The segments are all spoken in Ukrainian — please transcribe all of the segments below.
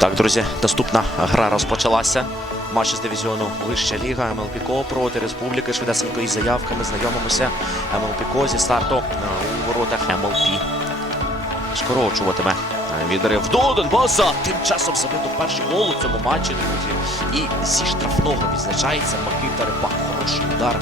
Так, друзі, наступна гра розпочалася. Матч з дивізіону Вища Ліга МЛП КО проти Республіки. Швидесенько із заявками знайомимося. МЛП КО зі старту е, у воротах МЛП. Скорочуватиме е, відрив до Донбаса. Тим часом забито перший гол у цьому матчі, друзі. І зі штрафного відзначається Микита Рибак. Хороший удар.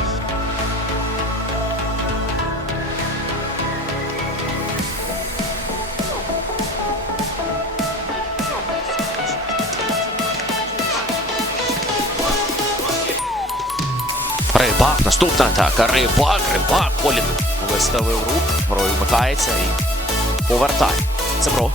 Рибак, наступна атака. Рибак, рибак. Колін виставив рук. Грою вмикається і повертає. Це бро.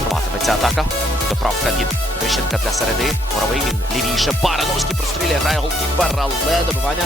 Триватиметься атака. Доправка від Грищенка для середи. Боровий він лівіше. Барановський прострілює, грає голкіпер, але добивання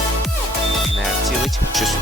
не вцілить. Щось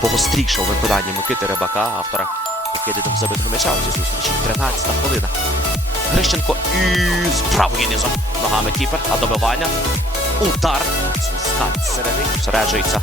погостріше у виконанні Микити Рибака, автора покиданого забитого м'яча у цій зустрічі. 13 хвилина. Грищенко із правої низом. Ногами кіпер, а добивання. Удар. Скат середи. Всереджується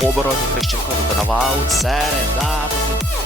в обороні. Хрищенко виконав. Середа.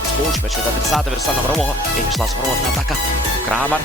Скоч, м'яч від адресата Вірсана Ворового. І пішла зворотна атака. Крамер.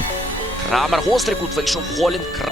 Крамер. Гострий кут вийшов. Голін. Кр...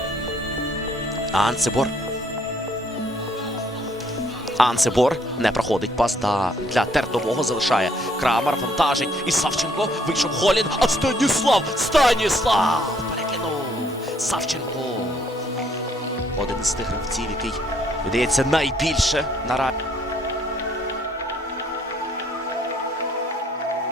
Анцебор. Не проходить пас да- для Тернового залишає. Крамер вантажить. І Савченко вийшов Голін. А Станіслав! Станіслав! Перекинув. Савченко. Один із тих гравців, який видається найбільше на ра...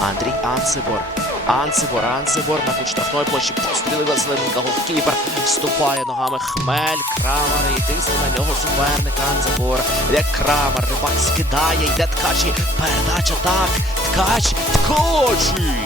Андрій Анцебор. Анцебор, Анцебор на кут штрафної площі прострілив Василенко, голкіпер. Вступає ногами Хмель, Крамер і тисне на нього суперник Анцебор. Як Крамер, рибак скидає, йде ткачі. Передача так. Ткач, ткачі.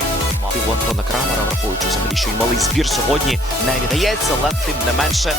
В Антона Крамера, враховуючи взагалі, що й малий збір сьогодні не віддається, але тим не менше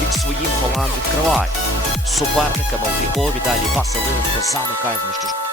лік своїм голам відкриває. Суперника Малдіко, Віталій Василенко замикає в між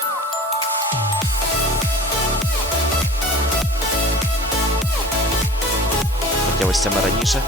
Це ми раніше.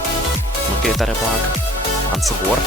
Микита Рибак. Анцебор.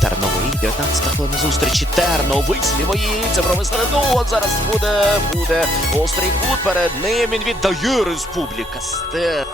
Терновий. 19 хвилина зустрічі. Терновий з лівої. Це про середу. От зараз буде, буде острий кут. Перед ним він віддає Республіка. Стер.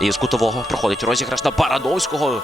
І з кутового проходить розіграш на Барановського.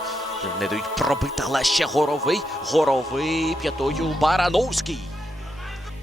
Не дають пробити, але ще горовий. Горовий п'ятою Барановський.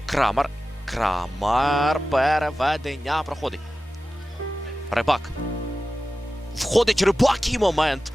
Крамер. Крамер. Переведення проходить. Рибак. Входить рибак момент.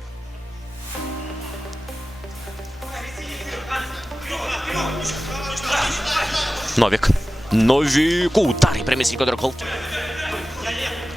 Новік. Новік. Удар і прямісінько Дрокол.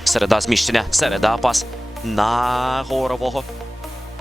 Середа зміщення. Середа пас на горового.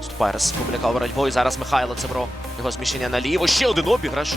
Вступає республіка у боротьбу. І зараз Михайло Цебро. Його зміщення наліво. Ще один обіграш.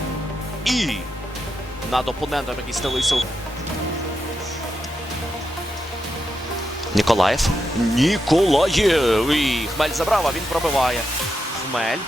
І над опонентом, який стелився. Ніколаєв. Ніколаєв. І Хмель забрав, а він пробиває. Хмель.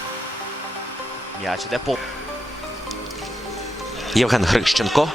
М'яч іде по. Євген Грищенко.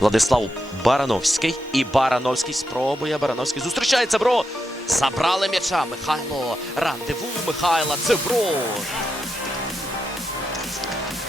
Владислав Барановський. І Барановський спробує. Барановський зустрічається бро. Забрали м'яча. Михайло. Рандеву Михайла. Цебро.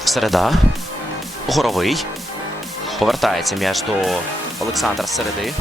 Середа. Горовий. Повертається м'яч до Олександра Середи.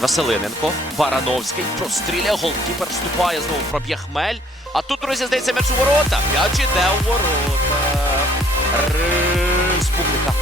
Василиненко, Барановський простріляє, голкіпер вступає, знову проб'є Хмель. А тут, друзі, здається, м'яч у ворота. М'яч іде у ворота. Республіка.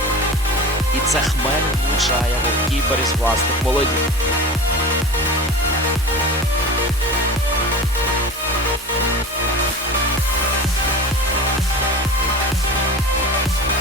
І це Хмель влучає голкіпер із власних володів.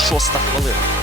Шоста хвилина.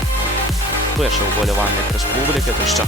Перший уболівальник республіки, то що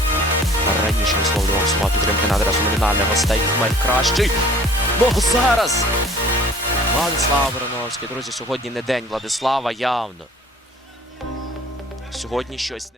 раніше висловлював слова підтримки на адресу номінального гостей Хмель кращий. Бо зараз Владислав Вороновський. Друзі, сьогодні не день Владислава явно. Сьогодні щось.